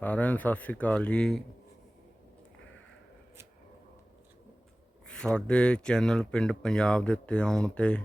ਸਾਰਿਆਂ ਨੂੰ ਸਤਿ ਸ੍ਰੀ ਅਕਾਲ ਜੀ। ਸਾਡੇ ਚੈਨਲ ਪਿੰਡ ਪੰਜਾਬ ਦੇ ਉੱਤੇ ਆਉਣ ਤੇ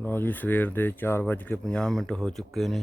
ਲਓ ਜੀ, ਸਵੇਰ ਦੇ 4:50 ਮਿੰਟ ਹੋ ਚੁੱਕੇ ਨੇ।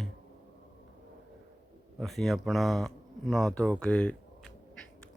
ਅਸੀਂ ਆਪਣਾ ਨਹਾ ਧੋ ਕੇ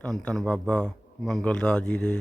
ਧੰਨ ਧੰਨ ਬਾਬਾ ਮੰਗਲਦਾਸ ਜੀ ਦੇ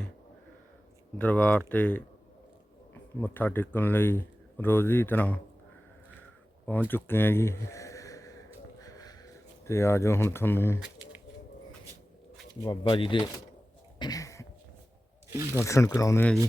ਦਰਬਾਰ ਤੇ ਮੱਥਾ ਟੇਕਣ ਲਈ ਰੋਜ਼ ਦੀ ਤਰ੍ਹਾਂ ਪਹੁੰਚ ਚੁੱਕੇ ਹਾਂ ਜੀ। ਤੇ ਆ ਜਾਓ ਹੁਣ ਤੁਹਾਨੂੰ ਬਾਬਾ ਜੀ ਦੇ ਦਰਸ਼ਨ ਕਰਾਉਣੇ ਆ ਜੀ।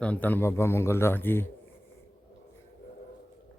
ਧੰਨ ਧੰਨ ਬਾਬਾ ਮੰਗਲਦਾਸ ਜੀ।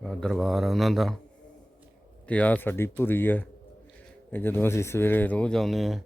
ਆ ਦਰਬਾਰ ਆ ਉਹਨਾਂ ਦਾ ਤੇ ਆ ਸਾਡੀ ਭੁਰੀ ਹੈ। ਇਹ ਜਦੋਂ ਅਸੀਂ ਸਵੇਰੇ ਰੋਜ਼ ਆਉਂਦੇ ਆ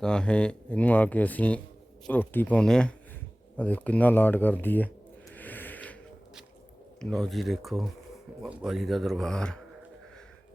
ਤਾਂ ਇਹ, ਇਹਨੂੰ ਆ ਕੇ ਅਸੀਂ ਰੋਟੀ ਪਾਉਂਦੇ ਆ ਆ ਕਿੰਨਾ ਲਾਡ ਕਰਦੀ ਹੈ। ਲਓ ਜੀ ਦੇਖੋ। ਬਾਬਾ ਜੀ ਦਾ ਦਰਬਾਰ।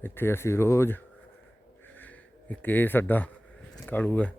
ਇੱਥੇ ਅਸੀਂ ਰੋਜ਼ ਇੱਕ ਇਹ ਸਾਡਾ ਕਾਲੂ ਹੈ।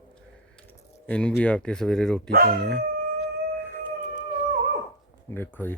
ਇਹਨੂੰ ਵੀ ਆ ਕੇ ਸਵੇਰੇ ਰੋਟੀ ਪਾਉਂਦੇ ਆ ਦੇਖੋ ਜੀ,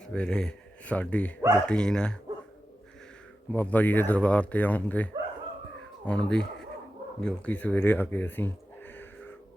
ਸਵੇਰੇ ਸਾਡੀ ਰੁਟੀਨ ਹੈ। ਬਾਬਾ ਜੀ ਦੇ ਦਰਬਾਰ ਤੇ ਆਉਣ ਦੇ, ਆਉਣ ਦੀ, ਜੋ ਕਿ ਸਵੇਰੇ ਆ ਕੇ ਅਸੀਂ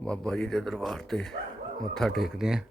ਬਾਬਾ ਜੀ ਦੇ ਦਰਬਾਰ ਤੇ ਮੱਥਾ ਟੇਕਦੇ ਹਾਂ।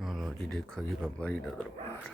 ਆਹ ਜੀ ਦੇਖੋ ਜੀ ਬਾਬਾ ਜੀ ਦਾ ਦਰਬਾਰ।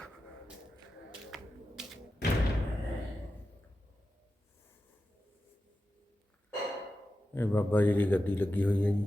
ਇਹ ਬਾਬਾ ਜੀ ਦੀ ਗੱਦੀ ਲੱਗੀ ਹੋਈ ਹੈ ਜੀ।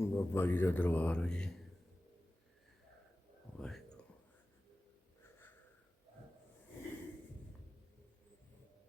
ਬਾਬਾ ਜੀ ਦਾ ਦਰਬਾਰ ਹੈ ਜੀ।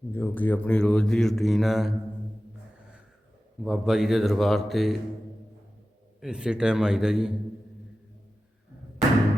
ਜੋ ਕਿ ਆਪਣੀ ਰੋਜ਼ ਦੀ ਰੁਟੀਨ ਹੈ। ਬਾਬਾ ਜੀ ਦੇ ਦਰਬਾਰ ਤੇ ਇਸੇ ਟਾਈਮ ਆਈਦਾ ਜੀ।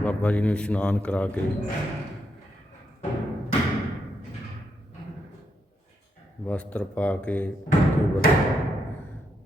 ਬਾਬਾ ਜੀ ਨੂੰ ਇਸ਼ਨਾਨ ਕਰਾ ਕੇ। ਵਸਤਰ ਪਾ ਕੇ ਧੂਪ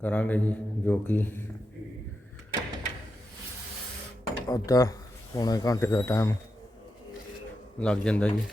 ਕਰਾਂਗੇ ਜੀ, ਜੋ ਕਿ ਅੱਧਾ ਪੌਣੇ ਘੰਟੇ ਦਾ ਟਾਈਮ ਲੱਗ ਜਾਂਦਾ ਜੀ।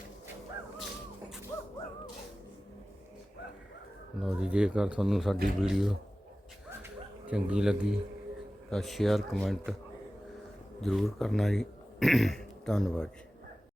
ਲਓ ਜੀ, ਜੇਕਰ ਤੁਹਾਨੂੰ ਸਾਡੀ ਵੀਡੀਓ ਚੰਗੀ ਲੱਗੀ ਤਾਂ ਸ਼ੇਅਰ ਕਮੈਂਟ ਜ਼ਰੂਰ ਕਰਨਾ ਜੀ। ਧੰਨਵਾਦ ਜੀ।